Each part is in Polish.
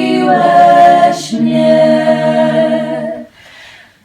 wykupiłeś mnie.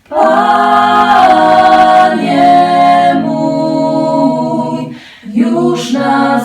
Panie mój, już na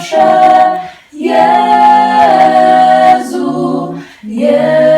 zawsze, Jezu, jestem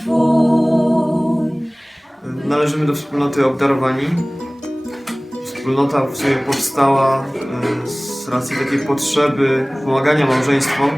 Twój. Należymy do wspólnoty obdarowani. Wspólnota w sumie powstała e, z racji takiej potrzeby pomagania małżeństwom.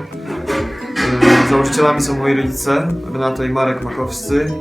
E, Założycielami są moi rodzice, Renata i Marek Makowscy,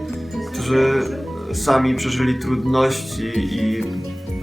którzy sami przeżyli trudności i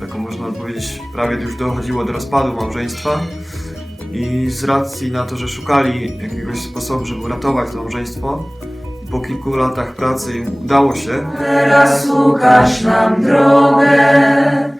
taką można powiedzieć prawie już dochodziło do rozpadu małżeństwa. I z racji na to, że szukali jakiegoś sposobu, żeby uratować to małżeństwo, po kilku latach pracy udało się, Teraz ukaż nam drogę,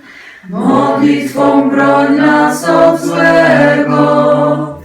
modlitwą broń nas od złego.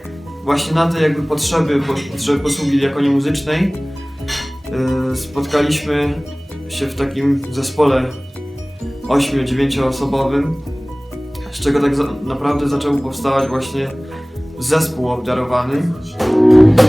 właśnie na te jakby potrzeby, po- potrzeby posługi diakonii muzycznej yy, spotkaliśmy się w takim zespole 8-9 osobowym, z czego tak naprawdę zaczął powstawać właśnie zespół obdarowany.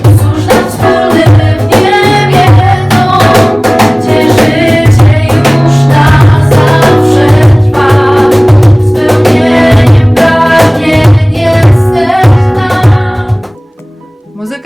Cóż nam wspólny w niebie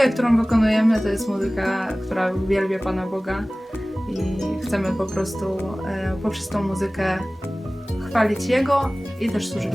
Muzykę, którą wykonujemy, to jest muzyka, która uwielbia Pana Boga i chcemy po prostu e, poprzez tą muzykę chwalić Jego i też służyć.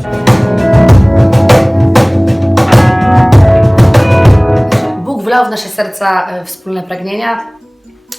Bóg wlał w nasze serca e, wspólne pragnienia,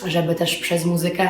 żeby też przez muzykę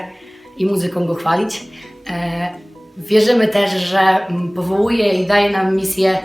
i muzyką Go chwalić. E, Wierzymy też, że mm, powołuje i daje nam misję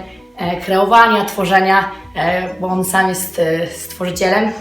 kreowania, tworzenia, e, bo On sam jest e, stworzycielem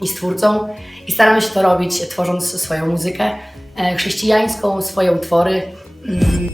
i stwórcą i staramy się to robić, tworząc swoją muzykę e, chrześcijańską, swoje utwory. Mm,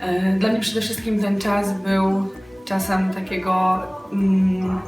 E, Dla mnie przede wszystkim ten czas był czasem takiego mm,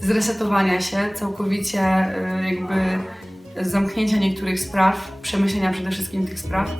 zresetowania się, całkowicie e, jakby zamknięcia niektórych spraw, przemyślenia przede wszystkim tych spraw.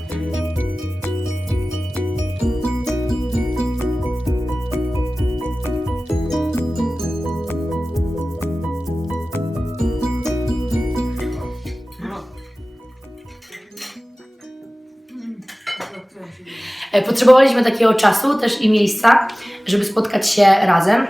E, Potrzebowaliśmy takiego czasu też i miejsca, żeby spotkać się razem,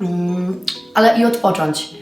mm, ale i odpocząć,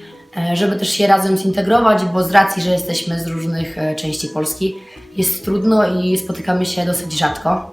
żeby też się razem zintegrować, bo z racji, że jesteśmy z różnych e, części Polski, jest trudno i spotykamy się dosyć rzadko.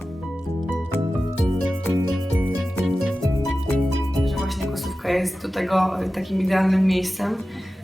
że właśnie Kosówka jest do tego e, takim idealnym miejscem,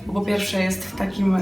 bo po pierwsze jest w takim, e,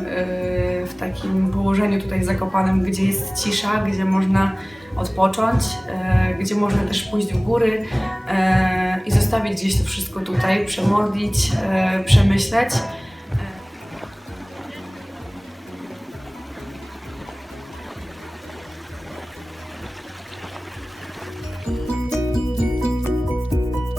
w takim położeniu tutaj zakopanym, gdzie jest cisza, gdzie można odpocząć, e, gdzie można też pójść w góry e, i zostawić gdzieś to wszystko tutaj, przemodlić, e, przemyśleć.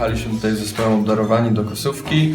Przyjechaliśmy tutaj z zespołem obdarowani do Kosówki.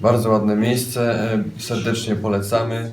Bardzo ładne miejsce, e, serdecznie polecamy.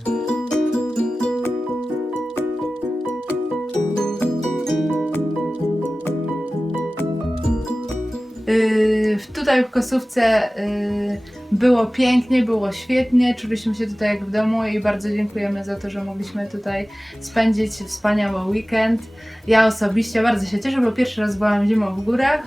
Yy, tutaj w Kosówce yy, było pięknie, było świetnie, czuliśmy się tutaj jak w domu i bardzo dziękujemy za to, że mogliśmy tutaj spędzić wspaniały weekend. Ja osobiście bardzo się cieszę, bo pierwszy raz byłam zimą w górach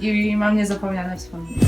i mam niezapomniane wspomnienia.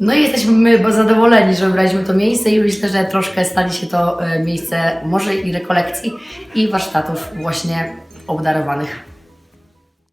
No i jesteśmy my bo zadowoleni, że wybraliśmy to miejsce i myślę, że troszkę stanie się to e, miejsce może i rekolekcji i warsztatów właśnie obdarowanych.